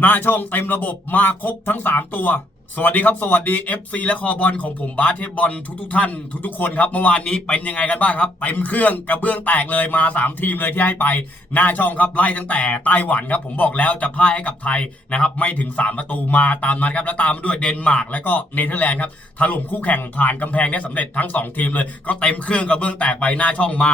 หน้าช่องเต็มระบบมาครบทั้ง 3 ตัว สวัสดีครับ สวัสดี FC และคอบอลของผมบาสเทปบอลทุกๆท่าน ทุกๆคนครับ เมื่อวานนี้เป็นยังไงกันบ้างครับเต็มเครื่องกระเบื้องแตกเลยมา 3 ทีมเลยที่ให้ไป หน้าช่องครับไล่ตั้งแต่ไต้หวันครับผมบอกแล้วจะพ่ายให้กับไทยนะครับไม่ถึง 3 ประตูมาตามนั้นครับแล้วตามมาด้วยเดนมาร์กและก็เนเธอร์แลนด์ครับถล่มคู่แข่งผ่านกำแพงได้สำเร็จทั้ง 2 ทีมเลย ก็เต็มเครื่องกระเบื้องแตกไปหน้าช่องมา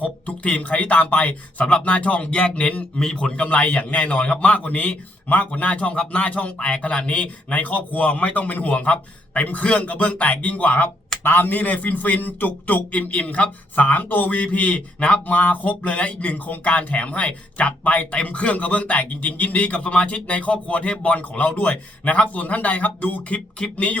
ครบทุกทีมใครที่ตามไปสำหรับหน้าช่องแยกเน้นมีผลกำไรอย่างแน่นอนครับมากกว่านี้มากกว่าหน้าช่องครับ หน้าช่องแตกขนาดนี้ ในครอบครัวไม่ต้องเป็นห่วงครับเต็มเครื่องกระเบื้องแตกยิ่งกว่าครับตามนี้เลยฟินฟินจุกจุกอิ่มอิ่มครับสามตัว VP นะครับมาครบเลยและอีกหนึ่งโครงการแถมให้ จัดไปเต็มเครื่องกระเบื้องแตกจริง ๆ ยินดีกับสมาชิกในครอบครัวเทพบอลของเราด้วยนะครับส่วนท่านใดครับดูคลิปคลิปนี้อ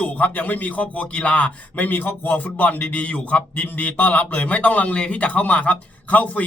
ยู่ครับ ยังไม่มีครอบครัวกีฬา ไม่มีครอบครัวฟุตบอลดีๆอยู่ครับยินดีต้อนรับเลย ไม่ต้องลังเลที่จะเข้ามาครับ เข้าฟรี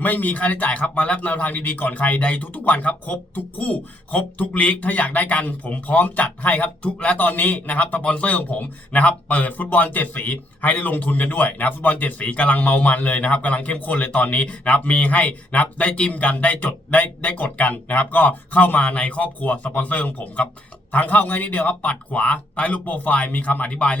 ไม่มีค่าใช้จ่ายครับมารับแนวทางดีๆก่อนใครใดทุกๆวันครับครบทุกคู่ครบทุกลีกถ้าอยากได้กัน ผมพร้อมจัดให้ครับทุกและตอนนี้นะครับสปอนเซอร์ของผมนะครับเปิดฟุตบอลเจ็ดสีให้ได้ลงทุนกันด้วยนะครับฟุตบอลเจ็ดสีกำลังเมามันเลยนะครับกำลังเข้มข้นเลยตอนนี้นะครับมีให้นะครับได้จิ้มกันได้จดได้ได้กดกันนะครับก็เข้ามาในครอบครัวสปอนเซอร์ของผมครับทางเข้าง่ายนิดเดียวครับปัดขวาใต้รูปโปรไฟล์มีคำอธิบายเ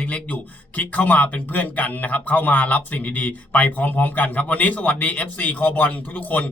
ล็ก ๆ อยู่ คลิกเข้ามาเป็นเพื่อนกันนะครับเข้ามารับสิ่งดีๆ ไปพร้อม ๆ กันครับวันนี้สวัสดี FC คอบอลทุกๆคน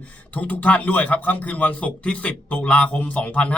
ทุกๆท่านด้วยครับค่ำคืนวันศุกร์ที่ 10 ตุลาคม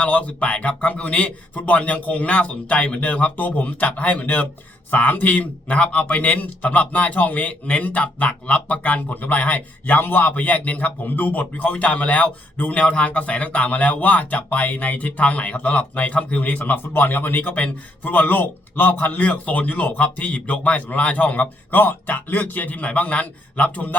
2518 ครับค่ำคืนวันนี้ ฟุตบอลยังคงน่าสนใจเหมือนเดิมครับ ตัวผมจัดให้เหมือนเดิม 3 ทีมนะครับเอาไปเน้นสำหรับหน้าช่องนี้ เน้นจัดหนักรับประกันผลกำไรให้ ย้ำว่าเอาไปแยกเน้นครับ ผมดูบทวิเคราะห์วิจารณ์มาแล้ว ดูแนวทางกระแสต่างๆ มาแล้วว่าจะไปในทิศทางไหนครับสำหรับในค่ำคืนวันนี้สำหรับฟุตบอลครับวันนี้ก็เป็นฟุตบอลโลกรอบคัดเลือกโซนยุโรปครับที่หยิบยกมาสำหรับหน้าช่องครับก็จะเลือกเชียร์ทีมไหนบ้างนั้น รับชมไ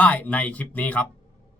ด้ในคลิปนี้ครับ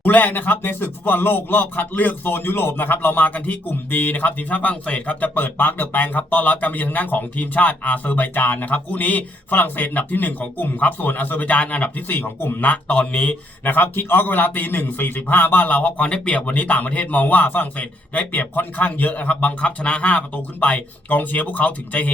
คู่แรกนะครับในศึกฟุตบอลโลกรอบคัดเลือกโซนยุโรปนะครับเรามากันที่กลุ่มดีนะครับทีมชาติฝรั่งเศสครับจะเปิดปาร์คเดอะแปงครับต้อนรับการมาเยือนทางด้านของทีมชาติอาเซอร์ไบจานนะครับคู่นี้ฝรั่งเศสอันดับทีหนึ่1 ของกลุ่มครับส่วนอาเซอร์ไบจานอันดับทีสี่ 4 ของกลุ่มณตอนนี้นะครับคิกออฟเวลาตีหนึ่งสี่สิบห้าบ้านเราครับความได้เปรียบวันนี้ต่างประเทศมองว่าฝรั่งเศสได้เปรียบค่อนข้างเยอะนะครับบังคับชนะ 5 ประตูขึ้นไป กองเชียร์พวกเขาถึงจะเฮ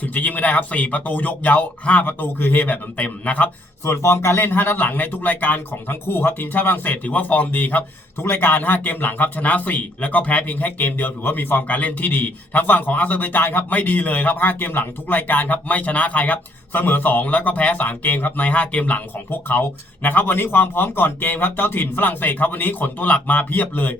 ถึงจะยิงไม่ได้ครับ4ประตูยกเย้า 5 ประตูคือเฮแบบเต็มๆนะครับส่วนฟอร์มการเล่น 5 นัดหลังในทุกรายการของทั้งคู่ครับทีมชาติฝรั่งเศสถือว่าฟอร์มดีครับทุกรายการ 5 เกมหลังครับชนะ 4 แล้วก็แพ้เพียงแค่เกมเดียวถือว่ามีฟอร์มการเล่นที่ดีทางฝั่งของอาเซอร์ไบจานครับไม่ดีเลยครับ5เกมหลังทุกรายการครับไม่ชนะใครครับเสมอ 2 แล้วก็แพ้ 3 เกมครับใน 5 เกมหลังของพวกเขานะครับวันนี้ความพร้อมก่อนเกมครับเจ้าถิ่นฝรั่งเศสครับวันนี้ขนตัวหลักมาเพียบเลย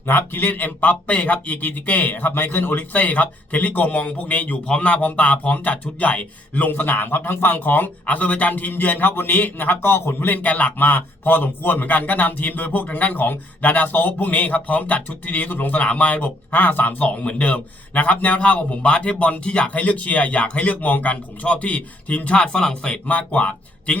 นะครับคิเลนเอ็มปัปเป้ครับอีกิติเก้ครับไมเคิลโอลิเซ่ครับเคลลี่โกมองพวกนี้อยู่พร้อมหน้าพร้อมตาพร้อมจัดชุดใหญ่ ลงสนามครับทั้งฝั่งของอาเซอร์ไบจานทีมเยือนครับวันนี้นะครับก็ขนผู้เล่นแกนหลักมา พอสมควรเหมือนกันก็นำทีมโดยพวกทางด้านของดาดาโซฟพวกนี้ครับพร้อมจัดชุดที่ดีสุดลงสนามมาในระบบ 5-3-2 เหมือนเดิมนะครับแนวทางของผมบาสเทปบอลที่อยากให้เลือกเชียร์อยากให้เลือกมองกันผมชอบที่ทีมชาติฝรั่งเศสมากกว่า จริง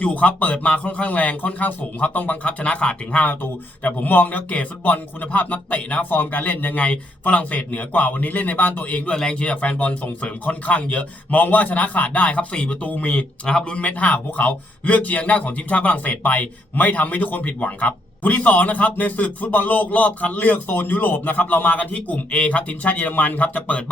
อยู่ครับเปิดมาค่อนข้างแรงค่อนข้างสูงครับต้องบังคับชนะขาดถึง5ประตู แต่ผมมองเนื้วเกตฟุตบอลคุณภาพนักเตะนะฟอร์มการเล่นยังไงฝรั่งเศสเหนือกว่าวันนี้เล่นในบ้านตัวเองด้วยแรงเชียร์จากแฟนบอลส่งเสริมค่อนข้างเยอะ มองว่าชนะขาดได้ครับ 4 ประตูมีนะครับลุ้นเม็ดห้าของพวกเขา เลือกเชียงด้านของทีมชาติฝรั่งเศสไป ไม่ทำให้ทุกคนผิดหวังครับ คู่ที่สองนะครับในศึกฟุตบอลโลกรอบคัดเลือกโซนยุโรปนะครับเรามากันที่กลุ่ม A ครับทีมชาติเยอรมันครับจะเปิด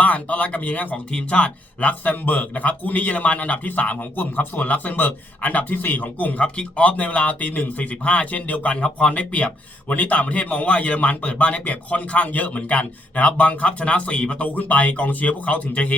บ้านต้อนรับการมาเยือนของทีมชาติลักเซมเบิร์กนะครับคู่นี้เยอรมันอันดับที่ 3 ของกลุ่มครับส่วนลักเซมเบิร์กอันดับทีสี่ 4 ของกลุ่มครับคิกออฟในเวลาตีหนึ่งสี่สิบห้าเช่นเดียวกันครับความได้เปรียบ วันนี้ต่างประเทศมองว่าเยอรมันเปิดบ้านได้เปรียบค่อนข้างเยอะเหมือนกันนะครับบังคับชนะ 4 ประตูขึ้นไปกองเชียร์พวกเขาถึงจะเฮ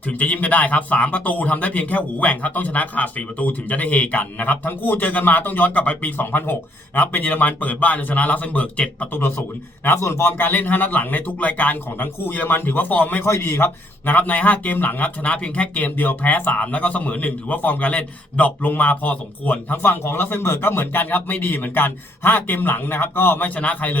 ถึงจะยิ้มกันได้ครับ3ประตูทำได้เพียงแค่หูแหว่งครับต้องชนะขาด4ประตูถึงจะได้เฮกันนะครับทั้งคู่เจอกันมาต้องย้อนกลับไปปี 2006นะครับเป็นเยอรมันเปิดบ้านชนะลักเซมเบิร์ก7ประตูต่อศูนย์นะครับส่วนฟอร์มการเล่น 5 นัดหลังในทุกรายการของทั้งคู่เยอรมันถือว่าฟอร์มไม่ค่อยดีครับนะครับใน 5 เกมหลังครับชนะเพียงแค่เกมเดียวแพ้ 3 แล้วก็เสมอ 1 ถือว่าฟอร์มการเล่นดรอปลงมาพอสมควร ทั้งฝั่งของลักเซมเบิร์กก็เหมือนกันครับไม่ดีเหมือนกัน 5 เกมหลังนะครับก็ไม่ชนะใครเล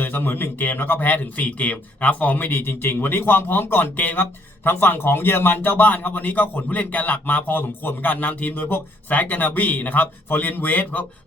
ยเสมอ 1 เกมแล้วก็แพ้ถึง 4 เกมนะครับฟอร์มไม่ดีจริง ๆ วันนี้ความพร้อมก่อนเกมครับทางฝั่งของเยอรมันเจ้าบ้านครับวันนี้ก็ขนผู้เล่นแกนหลักมาพอสมควรเหมือนกันนำทีมโดยพวกแซกแกนาบี้นะครับฟอร์เรนเวส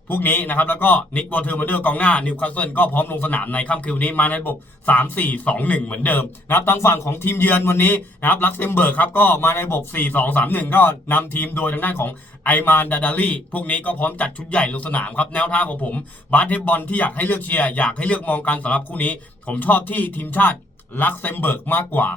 พวกนี้นะครับแล้วก็นิกบอลเทอร์มาเดอร์กองหน้านิวคาสเซิลก็พร้อมลงสนามในค่ำคืนวันนี้มาในระบบ 3 4 2 1 เหมือนเดิมนะครับทางฝั่งของทีมเยือนวันนี้นะครับลักเซมเบิร์กครับก็มาในระบบ 4 2 3 1 ก็นำทีมโดยทางด้านของไอมานดาดาลี่พวกนี้ก็พร้อมจัดชุดใหญ่ลงสนามครับแนวทางของผมบาสเทปบอลที่อยากให้เลือกเชียร์อยากให้เลือกมองกันสำหรับคู่นี้ ผมชอบที่ทีมชาติ ลักเซมเบิร์กมากกว่า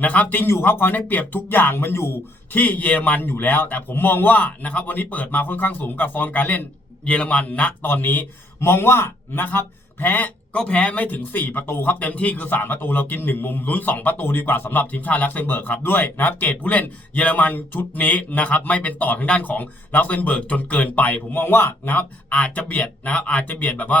นะครับจริงอยู่ครับความได้เปรียบทุกอย่างมันอยู่ที่เยอรมันอยู่แล้ว แต่ผมมองว่านะครับวันนี้เปิดมาค่อนข้างสูงกับฟอร์มการเล่นเยอรมันณตอนนี้ มองว่านะครับแพ้ ก็แพ้ไม่ถึง 4 ประตูครับเต็มที่คือ 3 ประตูเรากิน 1 มุมลุ้น 2 ประตูดีกว่าสำหรับทีมชาติลักเซมเบิร์กครับด้วยนะครับเกรดผู้เล่นเยอรมันชุดนี้นะครับไม่เป็นต่อทางด้านของลักเซมเบิร์กจนเกินไป ผมมองว่านะครับอาจจะเบียดนะครับอาจจะเบียดแบบว่า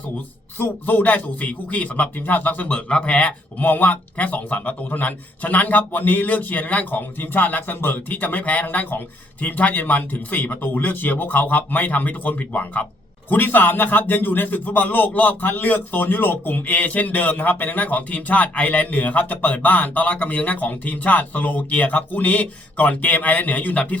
สูสู้สู้ได้สูสีคู่ขี้สำหรับทีมชาติลักเซมเบิร์กแล้วแพ้ ผมมองว่าแค่2อสประตูเท่านั้น ฉะนั้นครับวันนี้เลือกเชียร์ทางด้านของทีมชาติลักเซมเบิร์กที่จะไม่แพ้ทางด้านของทีมชาติเยอรมันถึง 4 ประตูเลือกเชียร์พวกเขาครับไม่ทำให้ทุกคนผิดหวังครับ คู่ที่3นะครับยังอยู่ในศึกฟุตบอลโลกรอบคัดเลือกโซนยุโรปกลุ่ม A เช่นเดิมนะครับเป็นทางด้านของทีมชาติไอร์แลนด์เหนือครับจะเปิดบ้านต้อนรับกับทางด้านของทีมชาติสโลวาเกียครับคู่นี้ก่อนเกมไอร์แลนด์เหนืออยู่อันดับที่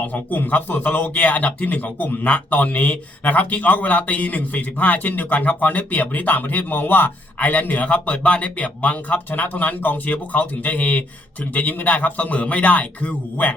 2 ของกลุ่มครับส่วนสโลวาเกียอันดับที่ 1 ของกลุ่มณตอนนี้นะครับคิกออฟเวลาตี1.45เช่นเดียวกันครับความได้เปรียบวันนี้ต่างประเทศมองว่าไอร์แลนด์เหนือครับเปิดบ้านได้เปรียบบังคับชนะเท่านั้นกองเชียร์พวกเขาถึงจะเฮ ถึงจะยิ้มไม่ได้ครับเสมอไม่ได้คือหูแหว่ง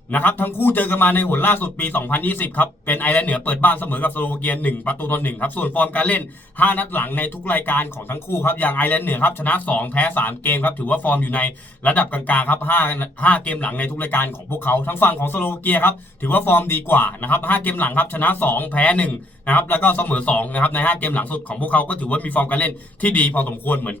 นะครับทั้งคู่เจอกันมาในหนล่าสุดปี 2020 ครับ เป็นไอร์แลนด์เหนือเปิดบ้านเสมอกับสโลวาเกีย 1 ประตูต่อ1ครับ ส่วนฟอร์มการเล่น 5 นัดหลังในทุกรายการของทั้งคู่ครับ อย่างไอร์แลนด์เหนือครับชนะ 2 แพ้ 3 เกมครับ ถือว่าฟอร์มอยู่ในระดับกลางๆครับ 5 5 เกมหลังในทุกรายการของพวกเขา ทั้งฝั่งของสโลวาเกียครับ ถือว่าฟอร์มดีกว่านะครับ 5 เกมหลังครับชนะ 2 แพ้ 1 นะครับแล้วก็เสมอ2นะครับใน 5 เกมหลังสุดของพวกเขาก็ถือว่ามีฟอร์มการเล่นที่ดีพอสมควรเหมือน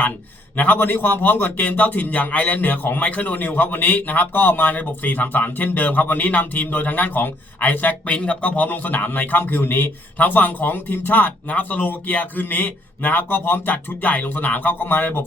กันนะครับวันนี้ความพร้อมก่อนเกมเจ้าถิ่นอย่างไอร์แลนด์เหนือของไมเคิลโอนิลครับวันนี้นะครับก็มาในระบบ 4-3-3 เช่นเดิมครับวันนี้นำทีมโดยทางด้านของไอแซคปินครับก็พร้อมลงสนามในค่ำคืนนี้ทางฝั่งของทีมชาตินะครับสโลวาเกียคืนนี้ นะครับก็พร้อมจัดชุดใหญ่ลงสนามเขาก็มาในระบบ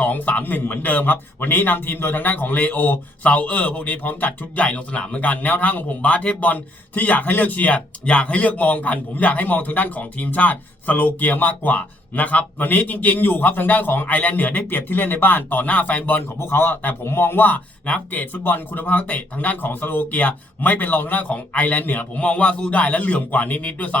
4-2-3-1 เหมือนเดิมครับ วันนี้นำทีมโดยทางด้านของเลโอเซาเออร์พวกนี้พร้อมจัดชุดใหญ่ลงสนามเหมือนกันแนวทางของผมบาสเทปบอลที่อยากให้เลือกเชียร์อยากให้เลือกมองกัน ผมอยากให้มองทางด้านของทีมชาติ สโลเกียมากกว่านะครับวันนี้จริง ๆ อยู่ครับทางด้านของไอร์แลนด์เหนือได้เปรียบที่เล่นในบ้านต่อหน้าแฟนบอลของพวกเขา แต่ผมมองว่านะครับเกรดฟุตบอลคุณภาพักเตะทางด้านของสโลเกีย ไม่เป็นรองทางด้านของไอร์แลนด์เหนือ ผมมองว่าสู้ได้และเหลื่อมกว่านิดๆด้วยซ้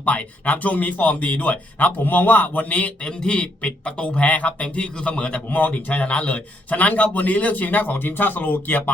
ำไปนะครับช่วงนี้ฟอร์มดีด้วยนะครับผมมองว่าวันนี้เต็มที่ปิดประตูแพ้ครับเต็มที่คือเสมอแต่ผมมองถึงชัยชนะเลย ฉะนั้นครับวันนี้เลือกเชียงหน้าของทีมชาติสโลเกียไป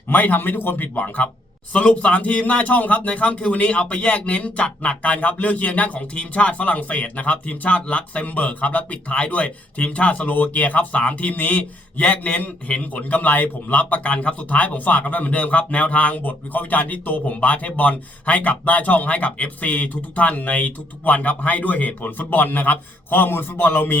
ไม่ทำให้ทุกคนผิดหวังครับ สรุป 3 ทีมหน้าช่องครับในค่ำคืนวันนี้เอาไปแยกเน้นจัดหนักกันครับเลือกเชียร์ด้านของทีมชาติฝรั่งเศสนะครับทีมชาติลักเซมเบิร์กครับและปิดท้ายด้วยทีมชาติสโลวาเกียครับสามทีมนี้แยกเน้นเห็นผลกำไรผมรับประกันครับสุดท้ายผมฝากกันไว้เหมือนเดิมครับแนวทางบทวิเคราะห์วิจารณ์ที่ตัวผมบาสเทบอลให้กับหน้าช่องให้กับ FC ทุกๆท่านในทุก ๆ วันครับให้ด้วยเหตุผลฟุตบอลนะครับข้อมูลฟุตบอลเรามี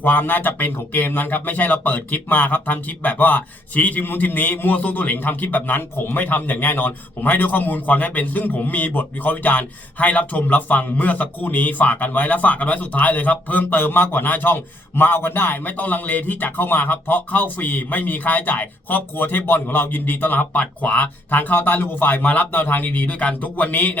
ความน่าจะเป็นของเกมนั้นครับไม่ใช่เราเปิดคลิปมาครับทำคลิปแบบว่าชี้ทีมนู้นทีมนี้มั่วสู้ตัวเหลงทำคลิปแบบนั้น ผมไม่ทำอย่างแน่นอน ผมให้ด้วยข้อมูลความน่าเป็น ซึ่งผมมีบทวิเคราะห์วิจารณ์ให้รับชมรับฟังเมื่อสักครู่นี้ฝากกันไว้และฝากกันไว้สุดท้ายเลยครับ เพิ่มเติมมากกว่าหน้าช่อง มาเอากันได้ ไม่ต้องลังเลที่จะเข้ามาครับเพราะเข้าฟรีไม่มีค่าใช้จ่าย ครอบครัวเทพบอลของเรายินดีต้อนรับปัดขวา ทางเข้าใต้รูปไฟล์มารับแนวทางดีๆด้วยกันทุกวันนี้น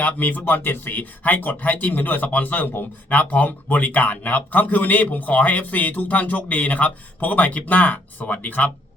ะครับมีฟุตบอลเจ็ดสีให้กดให้จิ้มกันด้วยสปอนเซอร์ของผมนะครับพร้อมบริการนะครับค่ำคืนวันนี้ผมขอให้ FC ทุกท่านโชคดีนะครับพบกันใหม่คลิปหน้า สวัสดีครับ